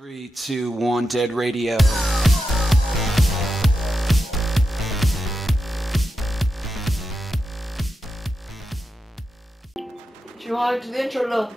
Three, two, one, dead radio. Do you want to the intro, Lil?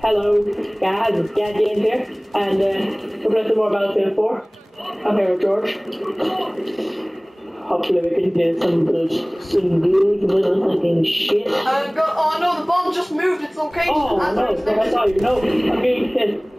Hello, guys, it's Gad Games here, and uh, we're playing some more Battlefield 4. I'm here with George. Hopefully we can do some good, some good little fucking shit. Um, go, oh no, the bomb just moved its location. Oh no, I was but I next- saw you. No, I'm being hit.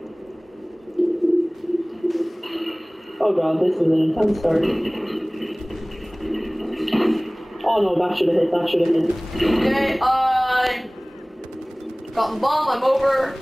Oh god, this is an intense start. Oh no, that should have hit, that should have hit. Okay, I got the bomb. I'm over.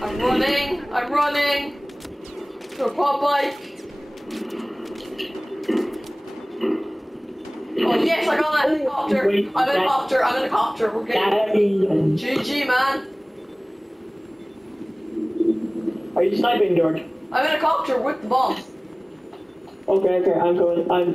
I'm running. I'm running. To a quad bike. Oh yes, I got an oh, helicopter. Wait, I'm in a that- copter. I'm in a copter. We're getting GG, man. Are you sniping, George? I'm in a copter with the bomb. Okay, okay, I'm going. I'm.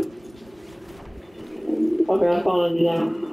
Okay, I'm following you now.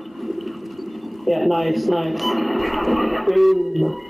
Yeah, nice, nice. Boom.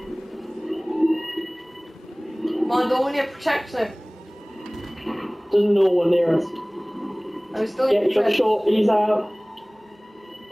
Come on, don't we need to protect? There's no one near us. I'm still Get in your shorties out.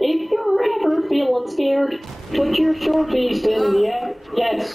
If you're ever feeling scared, put your shorties in uh. the air. Yes.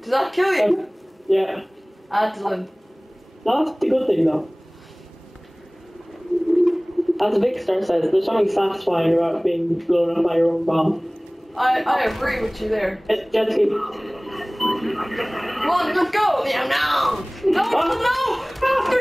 Does that kill you? Yeah. Adeline. That's a good thing, though. As Victor says, there's something satisfying about being blown up by your own bomb. I, I agree with you there. Jet jet ski. On, let's go! Yeah, no! No, ah! no, no!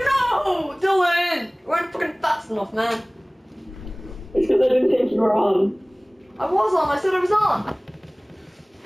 No! Dylan! You weren't fucking fast enough, man. It's because I didn't think you were on. I was on, I said I was on.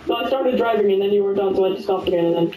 So I started driving and then you weren't on, so I just stopped again and then.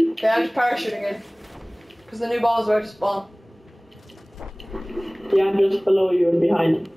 Okay, I'm just parachuting in. Because the new ball is where to spawn. Yeah, I'm just below you and behind.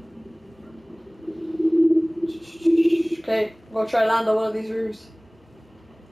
Okay, we'll try to land on one of these roofs.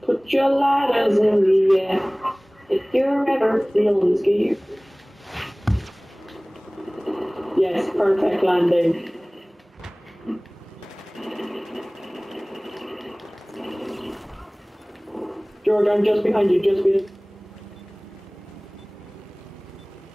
Put your ladders in the air if you're ever feeling scared. Yes, perfect landing. George, I'm just behind you, just behind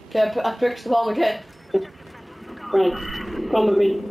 Okay, I, fixed the bomb again. Right, come with me.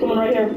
Someone right here.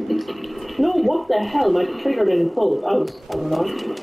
No, what the hell? My trigger didn't pull. I was, I don't know.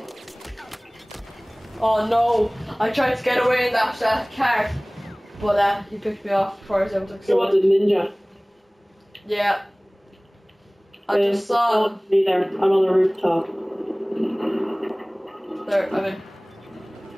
Oh no! I tried to get away in that uh, car. But uh, he picked me off before I was able to You was a ninja. Yeah. I Uh, just saw oh, Me there. I'm on the rooftop. There, I'm in.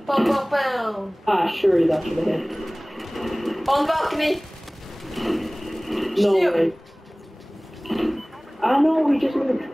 Bum, bum, bum. Ah, surely that should have hit. On the balcony! No Shoot. way. Ah, no, we just moved.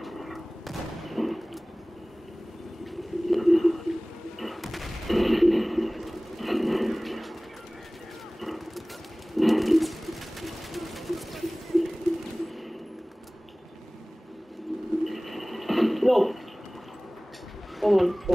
No.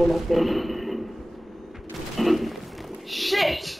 Come on, my. Shit!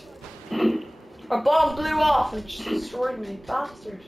A bomb blew off and just destroyed me, bastard.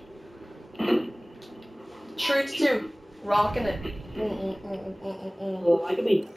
Truth two, rocking it. Mm, mm, mm. Like a bee.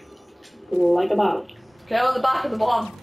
Like a bomb. Okay, on the back of the bomb.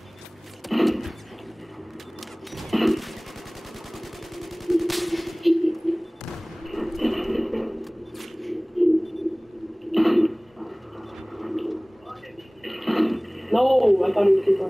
No, I thought he was too far.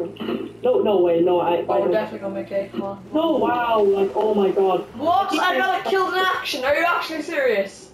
No, no way, no, I. I Oh, we're don't- definitely gonna make it. Come on. No, wow, like, oh my god. What? I got killed in action. Are you actually serious?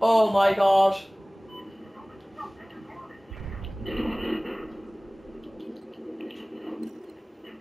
Oh my god.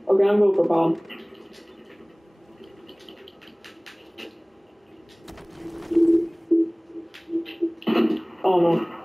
Okay, I'm going for bomb. Oh no.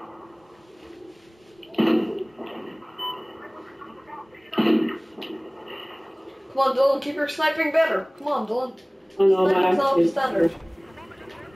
Come on, Dylan, keep your sniping better. Come on, Dylan. No, my Sniping's axe is standard.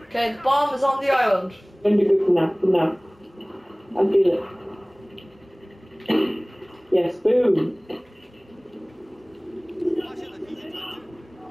Okay, the bomb is on the island. Gonna be good from now, from now. I feel it. Yes, boom.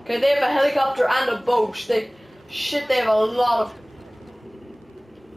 Okay, they have a helicopter and a boat. They, shit, they have a lot of,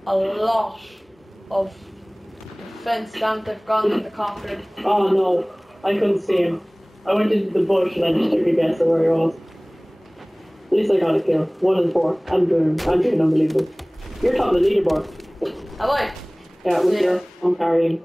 a lot of defense. down. they've gone in the copter. Oh no. I couldn't see him. I went into the bush and I just took a guess at where he was. At least I got a kill. One and four. I'm doing, I'm doing unbelievable. You're top of the leaderboard. Am I? Yeah, with Yeah. your I'm carrying.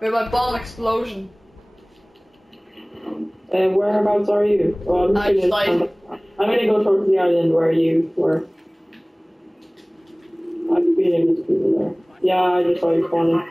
With my bomb explosion. Uh, whereabouts are you? Well, I'm, I just just gonna, like- I'm gonna go towards the island where you were. I'm feeling there's people there. Yeah, I just saw you spawning.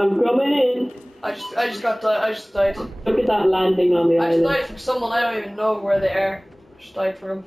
I'm coming in. I just I just got died. I just died. Look at that landing on the island. I just died from someone I don't even know where they are. I Just died from.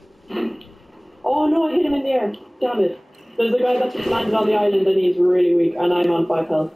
Oh no, I hit him in the air. Damn it. There's a guy that just landed on the island and he's really weak and I'm on 5 health.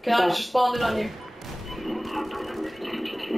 Okay, I just spawned it on you.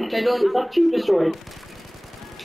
Okay, Is done. that two destroyed?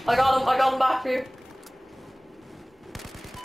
I got him. I got him back for you.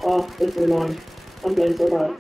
Oh, this is annoying. I'm playing so bad.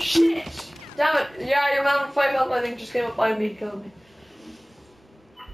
Shit! Damn it! Yeah, your man with five health I think just came up behind me and killed me.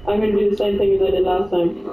I'm gonna do the same thing as I did last time.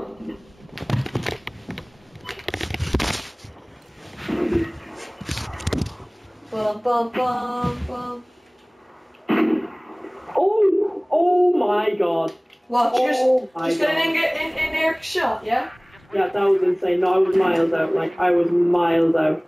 Bum bum bum bum. Oh! Oh my god. What? Oh just, just get an in, in, in air shot, yeah? Yeah, that was insane. No, I was miles out. Like, I was miles out.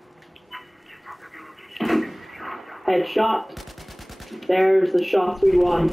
Headshot. There's the shots we want.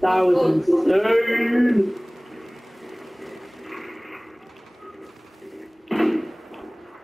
That was insane.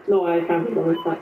No, I can't be going that.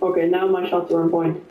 Okay, now my shots are on point.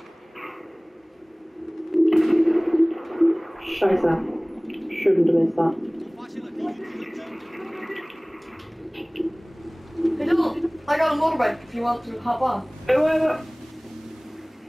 Scheiße. Shouldn't have missed that. Hey, Dylan, I got a motorbike if you want to hop on. Wait, wait, wait.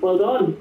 Well done.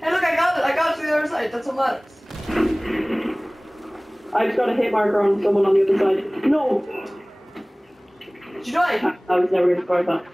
Hey, look, I got it. I got it to the other side. That's what matters. I just got a hit marker on someone on the other side. No! Did you die? I, I was never going to score that.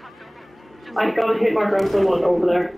I got a hit marker on someone over there.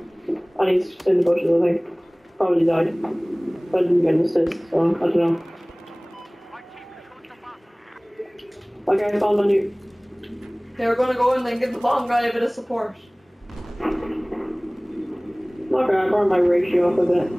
And he's in the bushes, I think. Probably died. But I didn't get an assist, so I don't know. Okay, I found on you. They were gonna go in and give the bomb guy a bit of support. Okay, I brought my ratio up a bit.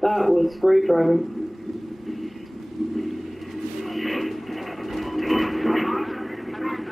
That was great driving.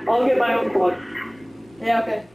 I'll get my own quad. Yeah, okay.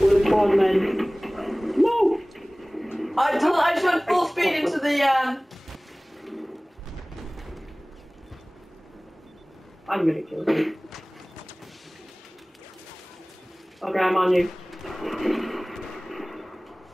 With a quad man. No! I, I went full speed into the, um... I'm gonna kill you. Okay, I'm on you.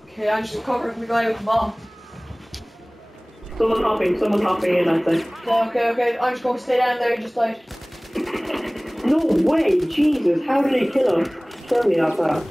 Okay, I just covered the guy with the bomb. Someone's hopping, someone's hopping in, I think. Okay, okay, okay. I'm just gonna stay down there and just like... No way! Jesus, how did he kill us? Kill me that uh, fast.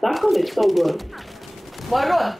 That gun is so good. My gun!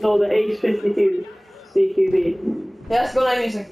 No, the ACE 52 CQB. Yeah, that's the gun I'm using.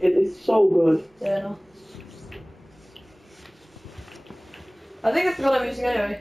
It is so good. Yeah, no. I think it's the gun I'm using anyway.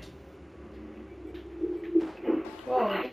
Whoa.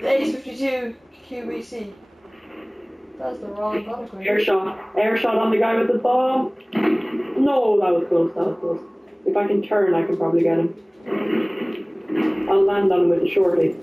The Ace-52 QBC. That's the wrong gun equipment. Air shot. Air shot on the guy with the bomb. No, that was close, that was close. If I can turn, I can probably get him. I'll land on him with the shorty.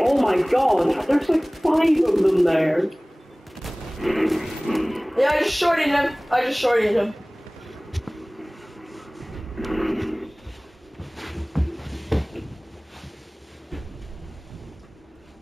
Oh my god, there's like five of them there. Yeah, I just shorted him. I just shorted him.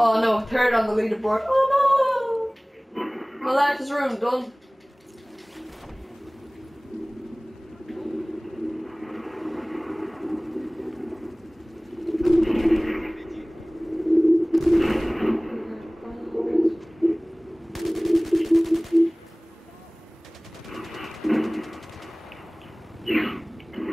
Oh no, third on the leaderboard. Oh no! My life is ruined, done.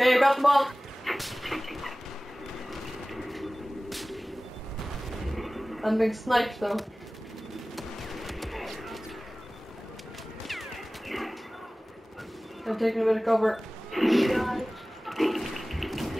Okay, you got the ball. I'm being sniped though. I'm taking a bit of cover.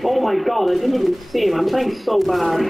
Oh my god, I didn't even see him. I'm playing so bad.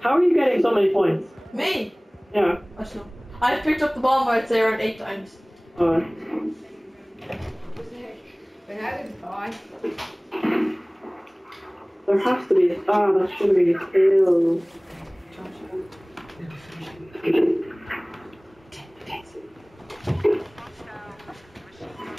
How are you getting so many points? Me? Yeah. I don't know. I picked up the bomb, I'd say, around eight times. Uh, But I was fine. There has to be. a Ah, that should be a kill.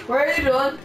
Where are you doing?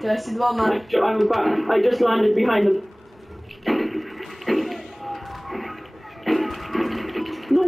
Did I see the man? I'm back. I just landed behind them. No,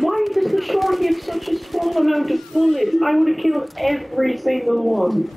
why does the shorty have such a small amount of bullets? I would have killed every single one.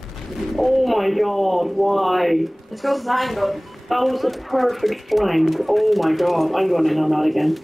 Oh my god, why? Let's go handgun. That was a perfect flank. Oh my god, I'm going in on that again.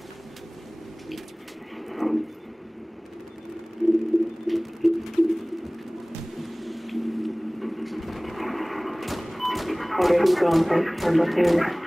Okay, who's gone? Turn back in.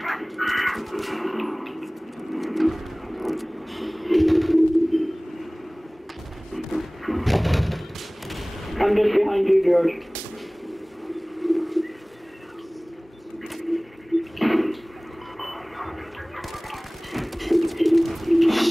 I'm just behind you, George.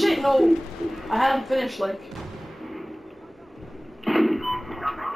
Shit, no! I like.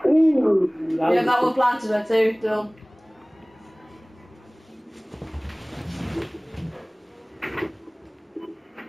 Ooh, that Yeah, that one planted, I'd say, still.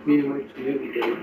Me and my community did.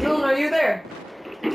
Dylan, are you there?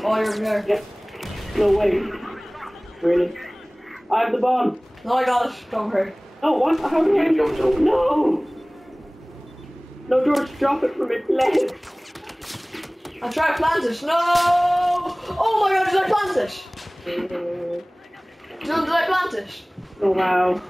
Oh, you're there. Yep. No way. Really? I have the bomb. No, I got it. Don't worry. No, what? How do I? You jumped over. No! No, George, drop it from it. Let I'm trying to plant it. No! Oh my god, did I plant it? Dylan, did I plant it? Oh, wow.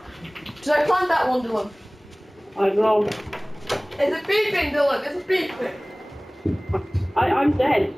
Did I plant that one, Dylan? I don't know. Is it beeping, Dylan? Is it beeping? I, I'm dead.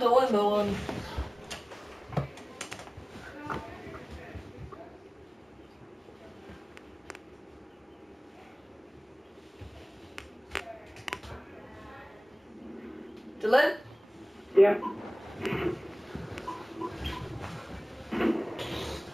Dylan, Dylan, Dylan. Dylan? Yeah.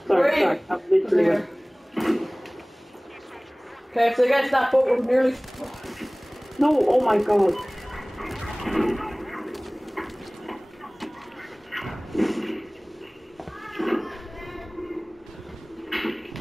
Sorry, sorry. I'm literally. Okay, if they get to that boat, we're nearly. No, oh my god.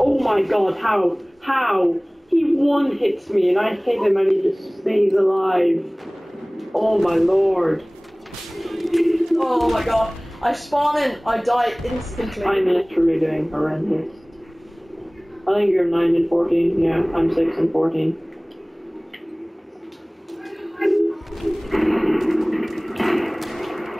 Oh my god, how? How? He one hits me and I hit him and he just stays alive. Oh my lord. Oh my god. I spawn in, I die instantly. I'm literally doing horrendous. I think you're 9 and 14. Yeah, I'm 6 and 14.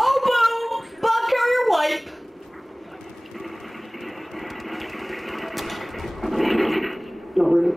Oh, boom! Bomb carrier wipe! Not really.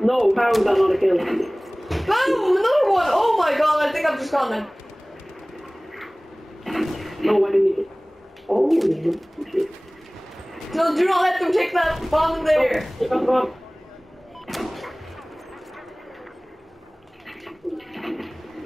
No, how is that not a kill? Boom! Another one! Oh my god, I think I've just gone now. No, why didn't you? Oh, yeah. Shit. So do not let them take that bomb there. Oh.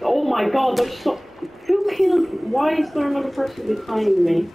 Oh my god, there's so. Who killed? Why is there another person behind me?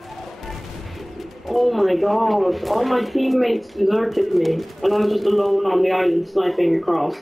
Oh my god, all my teammates deserted me, and I was just alone on the island sniping across.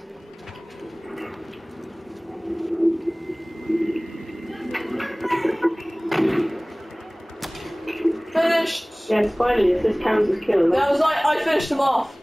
Finished. Yes, finally, if this counts as kill. That was I. I finished him off.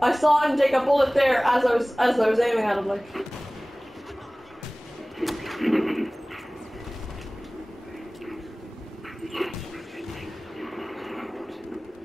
I saw him take a bullet there as I was as I was aiming at him. Like.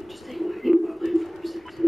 Just take my- Just take my-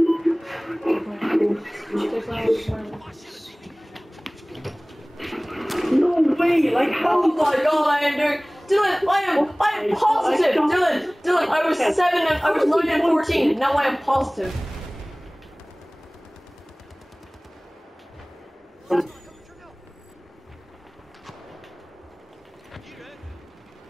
No way, like how? Oh my god, I am doing. Dylan, I am, I am positive. Dylan, Dylan, I was seven and I was nine and fourteen. Now I am positive.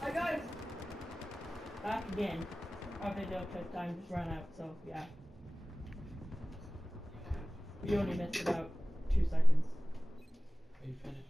Hi guys, Back again. Probably don't have time to run out, so yeah. We only missed about two seconds. Are you finished?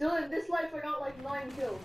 Dylan, this life I got like nine kills.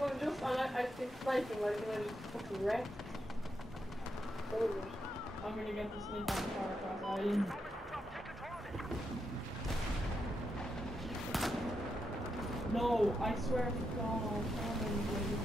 Well, just I, I think sniping like you know just fucking wrecked. Over. I'm gonna get the sneak on the car across island. No, I swear to God, how many ways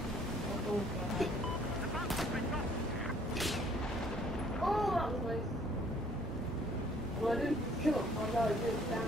are those guys? Oh, that was nice. Well, I didn't kill him. I got a good damage.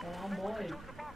Come on, boy. No, I'm not.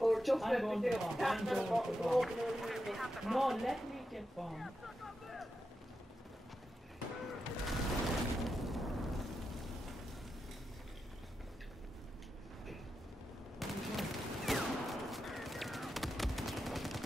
Or just I'm let me do bomb. I'm going to bomb. bomb. No, let me get bombed.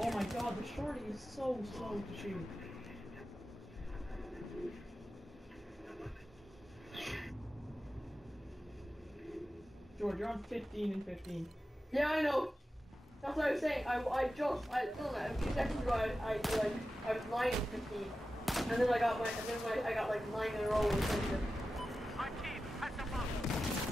Oh my god, the shorty is so slow to shoot. George, you're on 15 and 15. Yeah, I know. That's what I was saying. I, I just, I don't know, a few seconds ago, I, I like, I was 9 and 15. And then I got my, and then my, I got like 9 in a row and then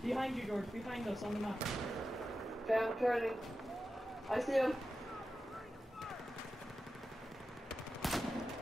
Behind you, George, behind us on the map. Okay, I'm turning. I see him.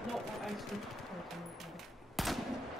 No, I I switched. person, okay.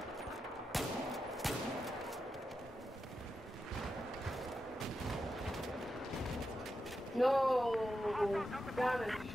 No! Damage.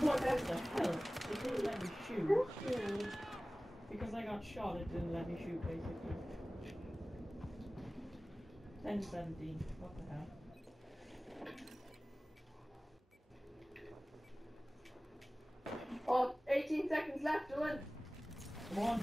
What the hell? It didn't let me shoot. Because I got shot, it didn't let me shoot, basically. 10 to 17. What the hell? Oh, 18 seconds left, Dylan. Come on.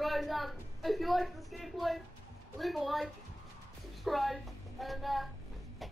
Guys, um, if you like this gameplay, leave a like, subscribe, and uh,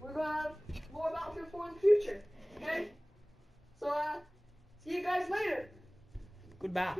we're gonna have more Battlefield 4 in the future, okay? So uh, see you guys later. Goodbye.